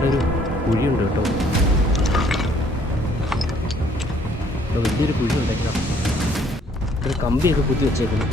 ഇവിടെ ഒരു കുഴിയുണ്ട് കേട്ടോ. ഇവിടെ വലിയൊരു കുഴി ഉണ്ടാക്കാം ഇവിടെ കമ്പിയൊക്കെ കുത്തി വെച്ചേക്കുന്നു.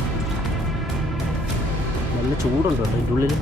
നല്ല ചൂടുണ്ട് കേട്ടോ ഇതിന്റെ ഉള്ളിൽ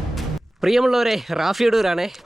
പ്രിയമുള്ളവരെ റാഫി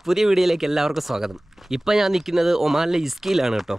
പുതിയ വീഡിയോയിലേക്ക് എല്ലാവർക്കും സ്വാഗതം. ഇപ്പം ഞാൻ നിൽക്കുന്നത് ഒമാനിലെ ഇസ്കിയിലാണ് കേട്ടോ.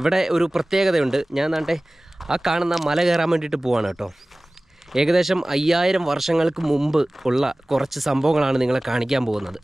ഇവിടെ ഒരു പ്രത്യേകതയുണ്ട്. ഞാൻ നാട്ടെ ആ കാണുന്ന മല കയറാൻ വേണ്ടിയിട്ട് പോവാണ് കേട്ടോ. ഏകദേശം അയ്യായിരം വർഷങ്ങൾക്ക് മുമ്പ് ഉള്ള കുറച്ച് സംഭവങ്ങളാണ് നിങ്ങളെ കാണിക്കാൻ പോകുന്നത്.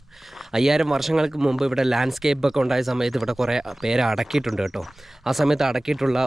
അയ്യായിരം വർഷങ്ങൾക്ക് മുമ്പ് ഇവിടെ ലാൻഡ്സ്കേപ്പ് ഒക്കെ ഉണ്ടായ സമയത്ത് ഇവിടെ കുറേ പേരെ അടക്കിയിട്ടുണ്ട് കേട്ടോ. ആ സമയത്ത് അടക്കിയിട്ടുള്ള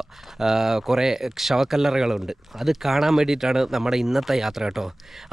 കുറേ ശവക്കല്ലറകളുണ്ട്. അത് കാണാൻ വേണ്ടിയിട്ടാണ് നമ്മുടെ ഇന്നത്തെ യാത്ര കേട്ടോ.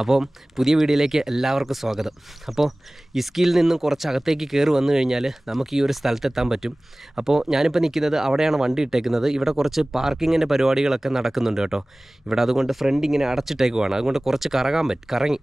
അപ്പോൾ പുതിയ വീഡിയോയിലേക്ക് എല്ലാവർക്കും സ്വാഗതം. അപ്പോൾ ഇസ്കിയിൽ നിന്നും കുറച്ച് അകത്തേക്ക് കയറി വന്നു കഴിഞ്ഞാൽ നമുക്ക് ഈ ഒരു സ്ഥലത്തെത്താൻ പറ്റും. അപ്പോൾ ഞാനിപ്പോൾ നിൽക്കുന്നത് അവിടെയാണ് വണ്ടി ഇട്ടേക്കുന്നത്. ഇവിടെ കുറച്ച് പാർക്കിങ്ങിന്റെ പരിപാടികളൊക്കെ നടക്കുന്നുണ്ട് കേട്ടോ. ഇവിടെ അതുകൊണ്ട് ഫ്രണ്ട് ഇങ്ങനെ അടച്ചിട്ടേക്കുവാണ്. അതുകൊണ്ട് കുറച്ച് കറങ്ങാൻ പറ്റും കറങ്ങി.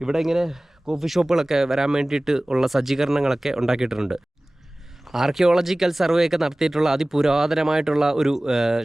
ഇവിടെ ഇങ്ങനെ കോഫി ഷോപ്പുകളൊക്കെ വരാൻ വേണ്ടിയിട്ട് ഉള്ള സജ്ജീകരണങ്ങളൊക്കെ ഉണ്ടാക്കിയിട്ടുണ്ട്. ആർക്കിയോളജിക്കൽ സർവേ ഒക്കെ നടത്തിയിട്ടുള്ള അതിപുരാതനമായിട്ടുള്ള ഒരു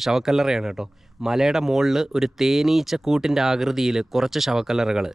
ശവക്കല്ലറയാണ് കേട്ടോ. മലയുടെ മുകളിൽ ഒരു തേനീച്ച കൂട്ടിന്റെ ആകൃതിയിൽ കുറച്ച് ശവക്കല്ലറകൾ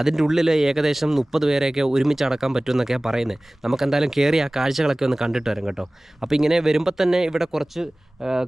അതിന്റെ ഉള്ളിൽ ഏകദേശം മുപ്പത് പേരെയൊക്കെ ഒരുമിച്ച് അടക്കാൻ പറ്റുമെന്നൊക്കെയാണ് പറയുന്നത് നമുക്കെന്തായാലും കയറി ആ കാഴ്ചകളൊക്കെ ഒന്ന് കണ്ടിട്ട് വരും കേട്ടോ. അപ്പോൾ ഇങ്ങനെ വരുമ്പോൾ തന്നെ ഇവിടെ കുറച്ച്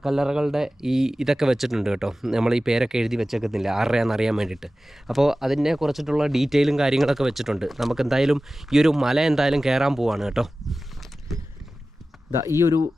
കല്ലറകളുടെ ഈ ഇതൊക്കെ വെച്ചിട്ടുണ്ട് കേട്ടോ. നമ്മൾ ഈ പേരൊക്കെ എഴുതി വെച്ചേക്കുന്നില്ല? ആരുടെയാണെന്നറിയാൻ വേണ്ടിയിട്ട്. അപ്പോൾ അതിനെ കുറിച്ചിട്ടുള്ള ഡീറ്റെയിലും കാര്യങ്ങളൊക്കെ വെച്ചിട്ടുണ്ട്. നമുക്കെന്തായാലും ഈ ഒരു മല എന്തായാലും കയറാൻ പോവാണ് കേട്ടോ. ഈ ഒരു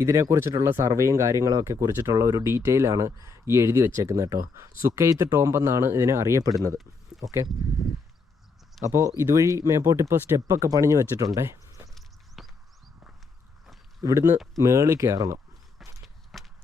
ഇതിനെക്കുറിച്ചിട്ടുള്ള സർവേയും കാര്യങ്ങളും ഒക്കെ കുറിച്ചിട്ടുള്ള ഒരു ഡീറ്റെയിലാണ് ഈ എഴുതി വെച്ചേക്കുന്നത് കേട്ടോ. സുക്കൈത്ത് ടോംബെന്നാണ് ഇതിനെ അറിയപ്പെടുന്നത്. ഓക്കെ അപ്പോൾ ഇതുവഴി മേപ്പോട്ട് ഇപ്പോൾ സ്റ്റെപ്പൊക്കെ പണിഞ്ഞ് വെച്ചിട്ടുണ്ടേ. ഇവിടുന്ന് മേളിൽ കയറണം.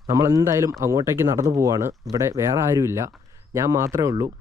നമ്മളെന്തായാലും അങ്ങോട്ടേക്ക് നടന്നു പോവാണ്. ഇവിടെ വേറെ ആരുമില്ല. ഞാൻ മാത്രമേ ഉള്ളൂ.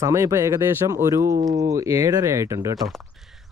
സമയം ഇപ്പോൾ ഏകദേശം ഒരു ഏഴര ആയിട്ടുണ്ട് കേട്ടോ.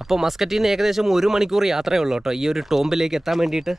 അപ്പോൾ മസ്കറ്റിൽ നിന്ന് ഏകദേശം ഒരു മണിക്കൂർ യാത്രയേ ഉള്ളൂ കേട്ടോ. ഈ ഒരു ടോമ്പിലേക്ക് എത്താൻ വേണ്ടിയിട്ട്.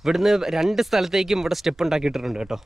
ഇവിടുന്ന് രണ്ട് സ്ഥലത്തേക്കും ഇവിടെ സ്റ്റെപ്പ് ഉണ്ടാക്കിയിട്ടുണ്ട് കേട്ടോ.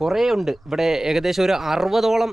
കുറേ ഉണ്ട്. ഇവിടെ ഏകദേശം ഒരു അറുപതോളം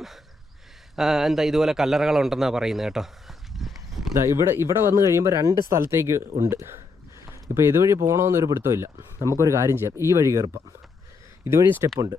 എന്താ ഇതുപോലെ കല്ലറകളുണ്ടെന്നാണ് പറയുന്നത് കേട്ടോ. ഇതാ ഇവിടെ ഇവിടെ വന്നു കഴിയുമ്പോൾ രണ്ട് സ്ഥലത്തേക്ക് ഉണ്ട്. ഇപ്പോൾ ഇതുവഴി പോകണമെന്നൊരു പിടുത്തമില്ല. നമുക്കൊരു കാര്യം ചെയ്യാം. ഈ വഴി കയറിപ്പം ഇതുവഴി സ്റ്റെപ്പുണ്ട്.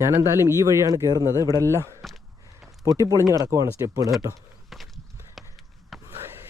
ഞാനെന്തായാലും ഈ വഴിയാണ് കയറുന്നത് ഇവിടെ എല്ലാം പൊട്ടിപ്പൊളിഞ്ഞ് കിടക്കുവാണ് സ്റ്റെപ്പുകൾ കേട്ടോ.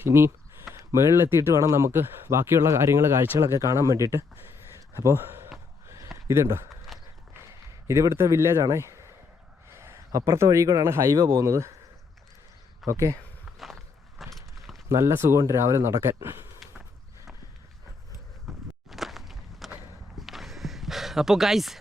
ഇനി മുകളിലെത്തിയിട്ട് വേണം നമുക്ക് ബാക്കിയുള്ള കാര്യങ്ങൾ കാഴ്ചകളൊക്കെ കാണാൻ വേണ്ടിയിട്ട്. അപ്പോൾ ഇതുണ്ടോ? ഇതിവിടുത്തെ വില്ലേജാണേ അപ്പുറത്തെ വഴി കൂടെയാണ് ഹൈവേ പോകുന്നത്. ഓക്കെ നല്ല സുഖമുണ്ട് രാവിലെ നടക്കാൻ. അപ്പോൾ ഗൈസ്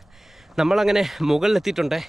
നമ്മളങ്ങനെ മുകളിലെത്തിയിട്ടുണ്ടേ.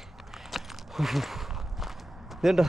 ഇതുണ്ടോ?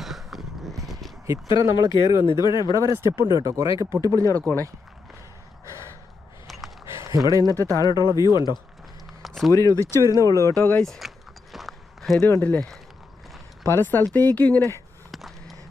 ഇത്ര നമ്മൾ കയറി വന്നു. ഇതുവരെ ഇവിടെ വരെ സ്റ്റെപ്പ് ഉണ്ട് കേട്ടോ. കുറേയൊക്കെ പൊട്ടിപ്പൊളിഞ്ഞ് കിടക്കുവാണേ. ഇവിടെ ഇന്നിട്ട് താഴോട്ടുള്ള വ്യൂ ഉണ്ടോ സൂര്യൻ ഉദിച്ചു വരുന്നേ ഉള്ളൂ കേട്ടോ ഗൈസ് ഇത് കണ്ടില്ലേ? പല സ്ഥലത്തേക്കും ഇങ്ങനെ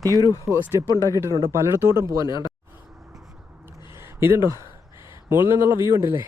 ഈ ഒരു സ്റ്റെപ്പ് ഉണ്ടാക്കിയിട്ടുണ്ട് പലയിടത്തോട്ടും പോകാൻ കണ്ടോ ഇതുണ്ടോ? മുകളിൽ നിന്നുള്ള വ്യൂ ഉണ്ടല്ലേ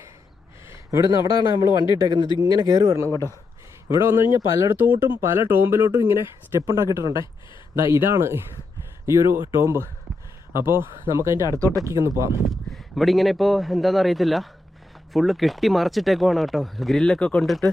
ഇവിടെ നിന്ന് അവിടെയാണ് നമ്മൾ വണ്ടി ഇട്ടേക്കുന്നത്. ഇങ്ങനെ കയറി വരണം കേട്ടോ. ഇവിടെ വന്നു കഴിഞ്ഞാൽ പലയിടത്തോട്ടും പല ടോമ്പിലോട്ടും ഇങ്ങനെ സ്റ്റെപ്പ് ഉണ്ടാക്കിയിട്ടുണ്ടേ. ദാ ഇതാണ് ഈ ഒരു ടോംബ് അപ്പോൾ നമുക്ക് അതിന്റെ അടുത്തോട്ടേക്ക് ഒന്ന് പോവാം. ഇവിടെ ഇങ്ങനെ ഇപ്പോൾ എന്താണെന്ന് അറിയത്തില്ല. ഫുള്ള് കെട്ടി മറച്ചിട്ടേക്കുവാണ് കേട്ടോ. ഗ്രില്ലൊക്കെ കൊണ്ടിട്ട്.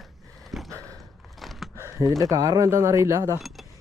ഇതിന്റെ കാരണം എന്താണെന്ന് അറിയില്ല. അതാ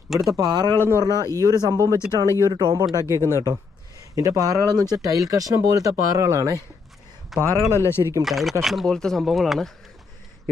ഇവിടുത്തെ പാറകളെന്ന് പറഞ്ഞാൽ ഈ ഒരു സംഭവം വെച്ചിട്ടാണ് ഈ ഒരു ടോംബ് ഉണ്ടാക്കിയേക്കുന്നത് കേട്ടോ. ഇതിന്റെ പാറകളെന്ന് വെച്ചാൽ ടൈൽ കഷ്ണം പോലത്തെ പാറകളാണേ. പാറകളല്ല ശരിക്കും ടൈൽ കഷ്ണം പോലത്തെ സംഭവങ്ങളാണ്.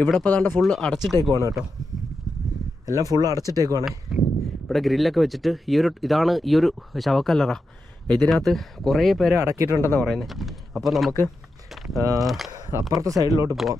ഇവിടെ ഇപ്പോൾ ഫുള്ള് അടച്ചിട്ടേക്കുവാണ് കേട്ടോ. എല്ലാം ഫുള്ള് അടച്ചിട്ടേക്കുവാണേ. ഇവിടെ ഗ്രില്ലൊക്കെ വെച്ചിട്ട് ഈ ഒരു ഇതാണ് ഈ ഒരു ശവക്കല്ലറ. ഇതിനകത്ത് കുറേ പേരെ അടക്കിയിട്ടുണ്ടെന്നാണ് പറയുന്നത് അപ്പോൾ നമുക്ക് അപ്പുറത്തെ സൈഡിലോട്ട് പോവാം.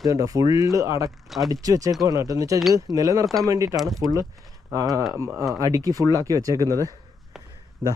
ഇതുണ്ടോ ഫുള്ള് അട അടിച്ചു വെച്ചേക്കുവാണ് കേട്ടോ. എന്ന് വെച്ചാൽ ഇത് നിലനിർത്താൻ വേണ്ടിയിട്ടാണ് ഫുള്ള് അടുക്കി ഫുള്ളാക്കി വെച്ചേക്കുന്നത്. ഇതാ.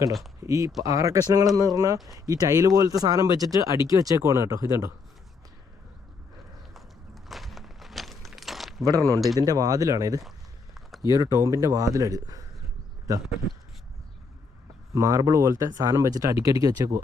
കണ്ടോ ഈ പാറക്കഷ്ണങ്ങളെന്ന് പറഞ്ഞാൽ ഈ ടൈൽ പോലത്തെ സാധനം വെച്ചിട്ട് അടുക്കി വെച്ചേക്കുവാണ് കേട്ടോ. ഇതുണ്ടോ? ഇവിടെ ഒരെണ്ണമുണ്ട് ഇതിന്റെ വാതിലാണ് ഇത്. ഈ ഒരു ടോമ്പിന്റെ വാതിലത് ഇതാ. മാർബിൾ പോലത്തെ സാധനം വെച്ചിട്ട് അടിക്കടിക്ക് വെച്ചേക്കുവോ.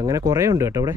അങ്ങനെ കുറേ ഉണ്ട് കേട്ടോ ഇവിടെ.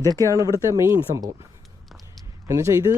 ഇതൊക്കെയാണ് ഇവിടുത്തെ മെയിൻ സംഭവം. എന്നുവെച്ചാൽ ഇത്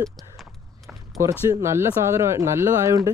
കുറച്ച് നല്ല സാധനം നല്ലതായതുകൊണ്ട്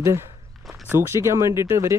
ഇത് സൂക്ഷിക്കാൻ വേണ്ടിയിട്ട് ഇവർ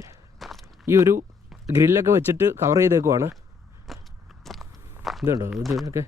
ഈ ഒരു ഗ്രില്ലൊക്കെ വെച്ചിട്ട് കവർ ചെയ്തേക്കുവാണ്. ഇതുണ്ടോ? ഇതൊക്കെ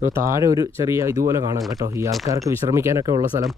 ഇത് താഴെ ഒരു ചെറിയ ഇതുപോലെ കാണാം കേട്ടോ. ഈ ആൾക്കാർക്ക് വിശ്രമിക്കാനൊക്കെ ഉള്ള സ്ഥലം.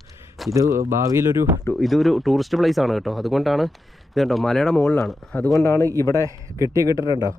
ഇത് ഭാവിയിലൊരു ഇതൊരു ടൂറിസ്റ്റ് പ്ലേസ് ആണ് കേട്ടോ. അതുകൊണ്ടാണ് ഇത് കണ്ടോ മലയുടെ മുകളിലാണ്. അതുകൊണ്ടാണ് ഇവിടെ കെട്ടി കെട്ടിട്ടുണ്ടോ?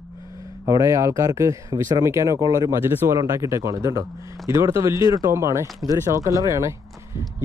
അവിടെ ആൾക്കാർക്ക് വിശ്രമിക്കാനൊക്കെ ഉള്ളൊരു മജ്ലിസ് പോലെ ഉണ്ടാക്കിയിട്ടേക്കുവാണ്. ഇതുണ്ടോ ഇതിവിടുത്തെ വലിയൊരു ടോമ്പാണേ. ഇതൊരു ശവക്കല്ലറയാണേ.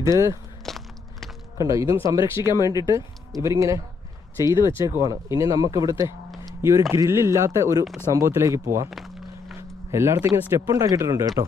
ഇത് കണ്ടോ ഇതും സംരക്ഷിക്കാൻ വേണ്ടിയിട്ട് ഇവരിങ്ങനെ ചെയ്തു വെച്ചേക്കുവാണ്. ഇനി നമുക്കിവിടുത്തെ ഈ ഒരു ഗ്രില്ലില്ലാത്ത ഒരു സംഭവത്തിലേക്ക് പോവാം. എല്ലായിടത്തും ഇങ്ങനെ സ്റ്റെപ്പ് ഉണ്ടാക്കിയിട്ടുണ്ട് കേട്ടോ.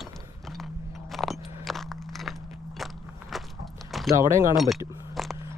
ഇത് അവിടെയും കാണാൻ പറ്റും.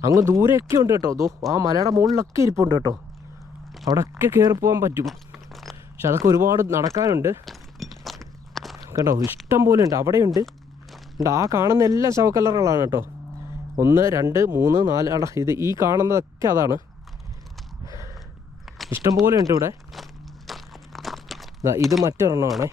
അങ്ങ് ദൂരെയൊക്കെ ഉണ്ട് കേട്ടോ. ദോ ആ മലയുടെ മുകളിലൊക്കെ ഇരിപ്പുണ്ട് കേട്ടോ. അവിടെയൊക്കെ കയറി പോകാൻ പറ്റും. പക്ഷെ അതൊക്കെ ഒരുപാട് നടക്കാനുണ്ട്. കേട്ടോ ഇഷ്ടം പോലെ ഉണ്ട്. അവിടെയുണ്ട് ആ കാണുന്ന എല്ലാം ശവക്കല്ലറുകളാണ് കേട്ടോ. ഒന്ന് രണ്ട് മൂന്ന് നാല് അട ഇത് ഈ കാണുന്നതൊക്കെ അതാണ്. ഇഷ്ടം പോലെ ഉണ്ട് ഇവിടെ. ഇത് മറ്റൊരെണ്ണമാണ്.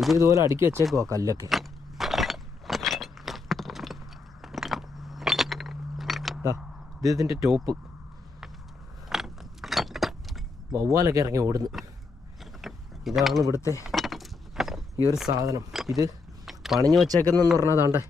ഇത് ഇതുപോലെ അടുക്കി വെച്ചേക്കുവാ കല്ലൊക്കെ. ഇത് ഇതിന്റെ ടോപ്പ്. വവ്വാലൊക്കെ ഇറങ്ങി ഓടുന്നു. ഇതാണ് ഇവിടുത്തെ ഈ ഒരു സാധനം. ഇത് പണിഞ്ഞു വെച്ചേക്കുന്നതെന്ന് പറഞ്ഞാൽ അതാണ്ട്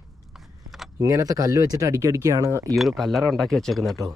ഇങ്ങനത്തെ കല്ല് വെച്ചിട്ട് അടിക്കടിക്കാണ് ഈ ഒരു കല്ലറ ഉണ്ടാക്കി വെച്ചേക്കുന്നത് കേട്ടോ.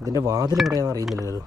ഇതിന്റെ വാതിൽ എവിടെയാണെന്ന് അറിയുന്നില്ലല്ലോ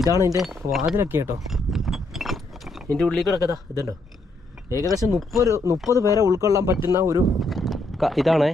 ഇതാണ് ഇതിന്റെ വാതിലൊക്കെ കേട്ടോ. ഇതിന്റെ ഉള്ളിൽ കൂടെ ഇതാ ഇതുണ്ടോ? ഏകദേശം മുപ്പത് മുപ്പത് പേരെ ഉൾക്കൊള്ളാൻ പറ്റുന്ന ഒരു ഇതാണേ.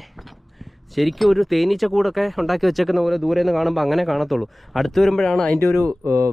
ശരിക്കും ഒരു തേനീച്ച കൂടൊക്കെ ഉണ്ടാക്കി വെച്ചേക്കുന്ന പോലെ ദൂരെ നിന്ന് കാണുമ്പോൾ അങ്ങനെ കാണത്തുള്ളൂ. അടുത്ത് വരുമ്പോഴാണ് അതിന്റെ ഒരു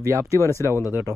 വ്യാപ്തി മനസ്സിലാവുന്നത് കേട്ടോ.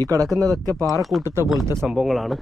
ഈ കിടക്കുന്നതൊക്കെ പാറക്കൂട്ടത്തെ പോലത്തെ സംഭവങ്ങളാണ്.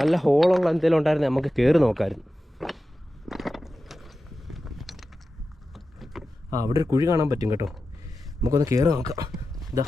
നല്ല ഹോളുള്ള എന്തെങ്കിലും ഉണ്ടായിരുന്നു നമുക്ക് കയറി നോക്കാമായിരുന്നു ആ അവിടെ ഒരു കുഴി കാണാൻ പറ്റും കേട്ടോ. നമുക്കൊന്ന് കയറി നോക്കാം. ഇതാ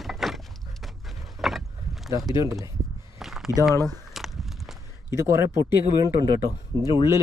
ഇതാ ഇതുണ്ടല്ലേ ഇതാണ്. ഇത് കുറേ പൊട്ടിയൊക്കെ വീണിട്ടുണ്ട് കേട്ടോ. ഇതിന്റെ ഉള്ളിൽ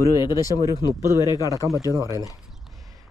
ഒരു ഏകദേശം ഒരു മുപ്പത് പേരെയൊക്കെ അടക്കാൻ പറ്റുമെന്ന് പറയുന്നത്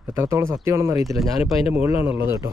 എത്രത്തോളം സത്യമാണെന്ന് അറിയത്തില്ല. ഞാനിപ്പോൾ അതിന്റെ മുകളിലാണ് ഉള്ളത് കേട്ടോ.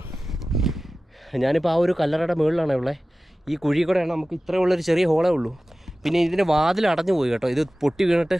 ഞാനിപ്പോൾ ആ ഒരു കല്ലറയുടെ മുകളിലാണ് ഉള്ളത് ഈ കുഴി കൂടെയാണ് നമുക്ക് ഇത്രയുള്ളൊരു ചെറിയ ഹോളേ ഉള്ളൂ. പിന്നെ ഇതിന്റെ വാതിൽ അടഞ്ഞു പോയി കേട്ടോ. ഇത് പൊട്ടി വീണിട്ട്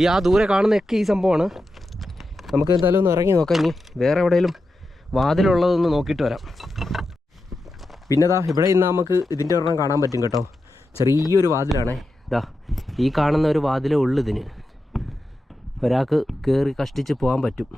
ഈ ആ ദൂരെ കാണുന്നതൊക്കെ ഈ സംഭവമാണ്. നമുക്ക് എന്തായാലും ഒന്ന് ഇറങ്ങി നോക്കാം ഇനി. വേറെ എവിടെയെങ്കിലും വാതിലുള്ളതൊന്ന് നോക്കിയിട്ട് വരാം. പിന്നെ ദാ ഇവിടെ ഇന്ന് നമുക്ക് ഇതിന്റെ ഒരെണ്ണം കാണാൻ പറ്റും കേട്ടോ. ചെറിയൊരു വാതിലാണേ. ഇതാ ഈ കാണുന്ന ഒരു വാതിലേ ഉള്ളു ഇതിന്. ഒരാൾക്ക് കയറി കഷ്ടിച്ച് പോകാൻ പറ്റും.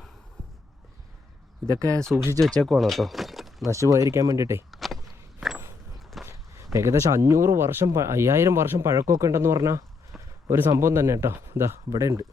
ഇതൊക്കെ സൂക്ഷിച്ച് വെച്ചേക്കുവാണ് കേട്ടോ. നശിച്ചു പോയിരിക്കാൻ വേണ്ടിയിട്ടേ. ഏകദേശം അഞ്ഞൂറ് വർഷം അയ്യായിരം വർഷം പഴക്കമൊക്കെ ഉണ്ടെന്ന് പറഞ്ഞാൽ ഒരു സംഭവം തന്നെ കേട്ടോ. ഇതാ ഇവിടെ ഉണ്ട്.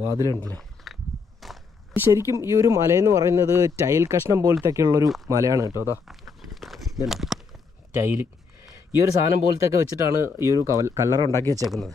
വാതിലുണ്ടല്ലേ? ശരിക്കും ഈ ഒരു മലയെന്ന് പറയുന്നത് ടൈൽ കഷ്ണം പോലത്തെ ഒരു മലയാണ് കേട്ടോ അതാ. ടൈൽ ഈ ഒരു സാധനം പോലത്തെ ഒക്കെ വെച്ചിട്ടാണ് ഈ ഒരു കവൽ കല്ലറ ഉണ്ടാക്കി വെച്ചേക്കുന്നത്.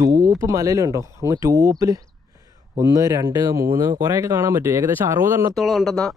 ടോപ്പ് മലയിലുണ്ടോ? അങ്ങ് ടോപ്പിൽ ഒന്ന് രണ്ട് മൂന്ന് കുറേയൊക്കെ കാണാൻ പറ്റും. ഏകദേശം അറുപതെണ്ണത്തോളം ഉണ്ടെന്നാണ്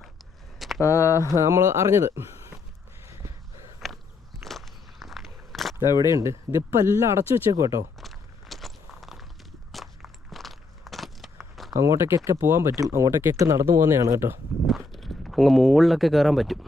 നമ്മൾ അറിഞ്ഞത്. ഇതാ ഇവിടെയുണ്ട്. ഇതിപ്പോൾ എല്ലാം അടച്ചു വെച്ചേക്കും കേട്ടോ. അങ്ങോട്ടേക്കൊക്കെ പോകാൻ പറ്റും. അങ്ങോട്ടേക്കൊക്കെ നടന്നു പോകുന്നതാണ് കേട്ടോ. അങ്ങ് മുകളിലൊക്കെ കയറാൻ പറ്റും.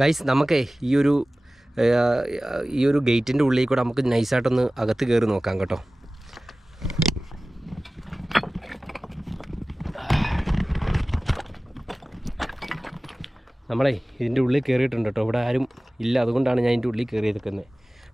ഗൈസ് നമുക്കേ ഈ ഒരു ഈ ഒരു ഗേറ്റിന്റെ ഉള്ളിൽ കൂടെ നമുക്ക് നൈസായിട്ടൊന്ന് അകത്ത് കയറി നോക്കാം കേട്ടോ. നമ്മളെ ഇതിന്റെ ഉള്ളിൽ കയറിയിട്ടുണ്ട് കേട്ടോ. ഇവിടെ ആരും ഇല്ല. അതുകൊണ്ടാണ് ഞാൻ ഇതിന്റെ ഉള്ളിൽ കയറി നിൽക്കുന്നത്.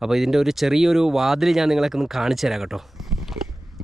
അപ്പോൾ ഇതിന്റെ ഒരു ചെറിയൊരു വാതിൽ ഞാൻ നിങ്ങളൊക്കെ ഒന്ന് കാണിച്ചു തരാം കേട്ടോ.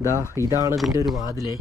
ഇതാ ഇതാണ് ഇതിന്റെ ഒരു വാതിലേ.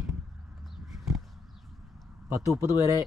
പത്ത് മുപ്പത് പേരെ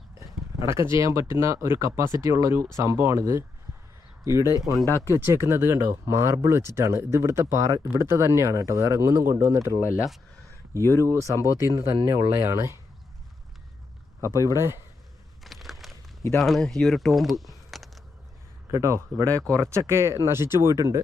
അടക്കം ചെയ്യാൻ പറ്റുന്ന ഒരു കപ്പാസിറ്റി ഉള്ളൊരു സംഭവമാണിത്. ഇവിടെ ഉണ്ടാക്കി വെച്ചേക്കുന്നത് കണ്ടോ? മാർബിൾ വെച്ചിട്ടാണ്. ഇത് ഇവിടുത്തെ പാറ ഇവിടുത്തെ തന്നെയാണ് കേട്ടോ. വേറെ എങ്ങൊന്നും കൊണ്ടുവന്നിട്ടുള്ളതല്ല. ഈ ഒരു സംഭവത്തിൽ നിന്ന് തന്നെ ഉള്ളതാണ് അപ്പോൾ ഇവിടെ ഇതാണ് ഈ ഒരു ടോമ്പ്. കേട്ടോ ഇവിടെ കുറച്ചൊക്കെ നശിച്ചു പോയിട്ടുണ്ട്.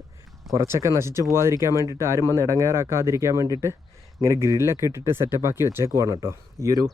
കുറച്ചൊക്കെ നശിച്ചു പോകാതിരിക്കാൻ വേണ്ടിയിട്ട് ആരും വന്ന് ഇടങ്ങേറാക്കാതിരിക്കാൻ വേണ്ടിയിട്ട് ഇങ്ങനെ ഗ്രില്ലൊക്കെ ഇട്ടിട്ട് സെറ്റപ്പാക്കി വെച്ചേക്കുവാണ് കേട്ടോ. ഈ ഒരു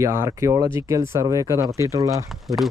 ഈ ആർക്കിയോളജിക്കൽ സർവേ ഒക്കെ നടത്തിയിട്ടുള്ള ഒരു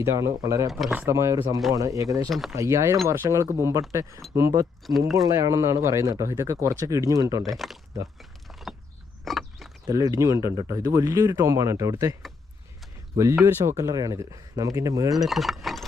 ഇതാണ് വളരെ പ്രശസ്തമായ ഒരു സംഭവമാണ്. ഏകദേശം അയ്യായിരം വർഷങ്ങൾക്ക് മുമ്പത്തെ മുമ്പ് മുമ്പുള്ളതാണെന്നാണ് പറയുന്നത് കേട്ടോ. ഇതൊക്കെ കുറച്ചൊക്കെ ഇടിഞ്ഞു വീണിട്ടുണ്ടേ. ഇതാ ഇതെല്ലാം ഇടിഞ്ഞു വീണിട്ടുണ്ട് കേട്ടോ. ഇത് വലിയൊരു ടോമ്പാണ് കേട്ടോ ഇവിടുത്തെ. വലിയൊരു ശവക്കല്ലറയാണിത് നമുക്കിതിന്റെ മുകളിലേക്ക്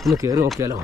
ഒന്ന് കയറി നോക്കിയാലോ?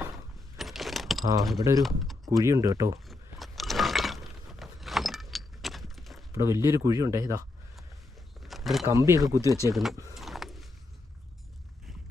ആ ഇവിടെ ഒരു കുഴിയുണ്ട് കേട്ടോ. ഇവിടെ വലിയൊരു കുഴിയുണ്ടേ. ഇതാ ഇവിടെ കമ്പിയൊക്കെ കുത്തി വെച്ചേക്കുന്നു.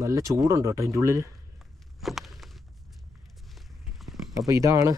നല്ല ചൂടുണ്ട് കേട്ടോ അതിന്റെ ഉള്ളിൽ അപ്പോൾ ഇതാണ്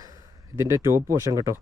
ഇതിന്റെ ടോപ്പ് വശം കേട്ടോ.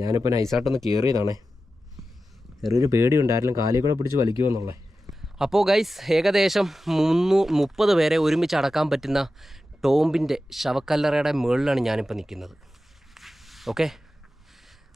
ഞാനിപ്പോൾ നൈസായിട്ടൊന്ന് കയറിയതാണേ ചെറിയൊരു പേടിയുണ്ടായിരുന്നു കാലിൽ കൂടെ പിടിച്ച് വലിക്കുമെന്നുള്ളത് അപ്പോൾ ഗൈസ് ഏകദേശം മുന്നൂ മുപ്പത് പേരെ ഒരുമിച്ച് അടക്കാൻ പറ്റുന്ന ടോമ്പിന്റെ ശവക്കല്ലറയുടെ മുകളിലാണ് ഞാനിപ്പോൾ നിൽക്കുന്നത്. ഓക്കെ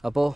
അപ്പോൾ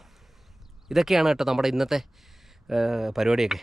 ഇതൊക്കെയാണ് കേട്ടോ നമ്മുടെ ഇന്നത്തെ പരിപാടിയൊക്കെ.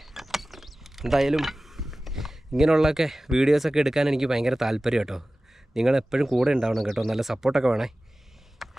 എന്തായാലും ഇങ്ങനെയുള്ളതൊക്കെ വീഡിയോസൊക്കെ എടുക്കാൻ എനിക്ക് ഭയങ്കര താല്പര്യം കേട്ടോ. നിങ്ങൾ എപ്പോഴും കൂടെ ഉണ്ടാവണം കേട്ടോ. നല്ല സപ്പോർട്ടൊക്കെ വേണേ.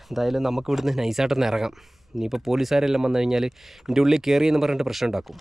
എന്തായാലും നമുക്ക് ഇവിടുന്ന് നൈസായിട്ടൊന്ന് ഇറങ്ങാം. ഇനിയിപ്പോൾ പോലീസുകാരെല്ലാം വന്നു കഴിഞ്ഞാൽ എന്റെ ഉള്ളിൽ കയറി എന്ന് പറഞ്ഞിട്ട് പ്രശ്നം ഉണ്ടാക്കും.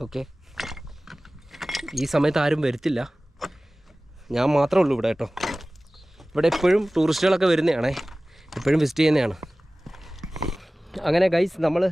ഓക്കെ ഈ സമയത്ത് ആരും വരുത്തില്ല. ഞാൻ മാത്രമേ ഉള്ളൂ ഇവിടെ കേട്ടോ. ഇവിടെ എപ്പോഴും ടൂറിസ്റ്റുകളൊക്കെ വരുന്നതാണേ. എപ്പോഴും വിസിറ്റ് ചെയ്യുന്നതാണ്. അങ്ങനെ ഗൈസ് നമ്മൾ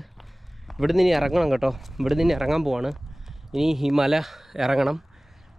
ഇവിടുന്ന് ഇനി ഇറങ്ങണം കേട്ടോ. ഇവിടുന്ന് ഇനി ഇറങ്ങാൻ പോവാണ്. ഇനി ഈ മല ഇറങ്ങണം.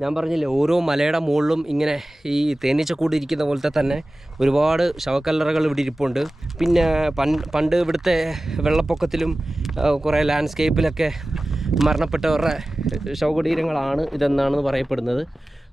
ഞാൻ പറഞ്ഞില്ലേ ഓരോ മലയുടെ മുകളിലും ഇങ്ങനെ ഈ തേനീച്ചക്കൂട് ഇരിക്കുന്ന പോലത്തെ തന്നെ ഒരുപാട് ശവക്കല്ലറകൾ ഇവിടെ ഇരിപ്പുണ്ട്. പിന്നെ പണ്ട് ഇവിടുത്തെ വെള്ളപ്പൊക്കത്തിലും കുറേ ലാൻഡ്സ്കേപ്പിലൊക്കെ മരണപ്പെട്ടവരുടെ ശവകുടീരങ്ങളാണ് ഇതെന്നാണെന്ന് പറയപ്പെടുന്നത്.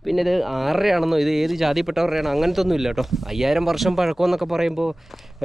പിന്നെ ഇത് ആരുടെയാണെന്നോ ഇത് ഏത് ജാതിപ്പെട്ടവരുടെയാണ് അങ്ങനത്തെ ഒന്നും ഇല്ല കേട്ടോ. അയ്യായിരം വർഷം പഴക്കമെന്നൊക്കെ പറയുമ്പോൾ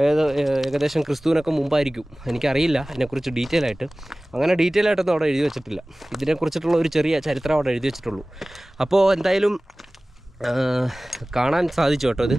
ഏത് ഏകദേശം ക്രിസ്തുവിനൊക്കെ മുമ്പായിരിക്കും. എനിക്കറിയില്ല അതിനെക്കുറിച്ച് ഡീറ്റെയിൽ ആയിട്ട്. അങ്ങനെ ഡീറ്റെയിൽ ആയിട്ടൊന്നും അവിടെ എഴുതി വെച്ചിട്ടില്ല. ഇതിനെക്കുറിച്ചിട്ടുള്ള ഒരു ചെറിയ ചരിത്രം അവിടെ എഴുതി വെച്ചിട്ടുള്ളൂ. അപ്പോൾ എന്തായാലും കാണാൻ സാധിച്ചു കേട്ടോ ഇത്.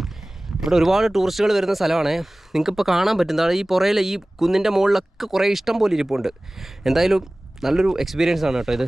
ഇവിടെ ഒരുപാട് ടൂറിസ്റ്റുകൾ വരുന്ന സ്ഥലമാണ്. നിങ്ങൾക്കിപ്പോൾ കാണാൻ പറ്റും. ഈ പുറയിൽ ഈ കുന്നിന്റെ മുകളിലൊക്കെ കുറേ ഇഷ്ടം പോലെ ഇരിപ്പുണ്ട്. എന്തായാലും നല്ലൊരു എക്സ്പീരിയൻസ് ആണ് കേട്ടോ ഇത്.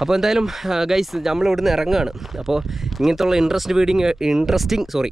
അപ്പോൾ എന്തായാലും ഗൈസ് നമ്മൾ ഇവിടുന്ന് ഇറങ്ങുകയാണ്. അപ്പോൾ ഇങ്ങനത്തുള്ള interest video interesting sorry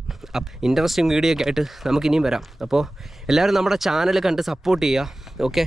interesting video ഒക്കെ ആയിട്ട് നമുക്ക് ഇനിയും വരാം. അപ്പോൾ എല്ലാവരും നമ്മുടെ ചാനൽ കണ്ട് സപ്പോർട്ട് ചെയ്യുക. ഓക്കെ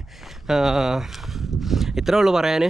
ഇത്രേ ഉള്ളൂ പറയാൻ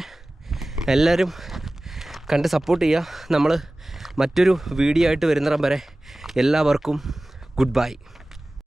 എല്ലാവരും കണ്ട് സപ്പോർട്ട് ചെയ്യുക. നമ്മൾ മറ്റൊരു വീഡിയോ ആയിട്ട് വരുന്നിടം വരെ എല്ലാവർക്കും ഗുഡ് ബൈ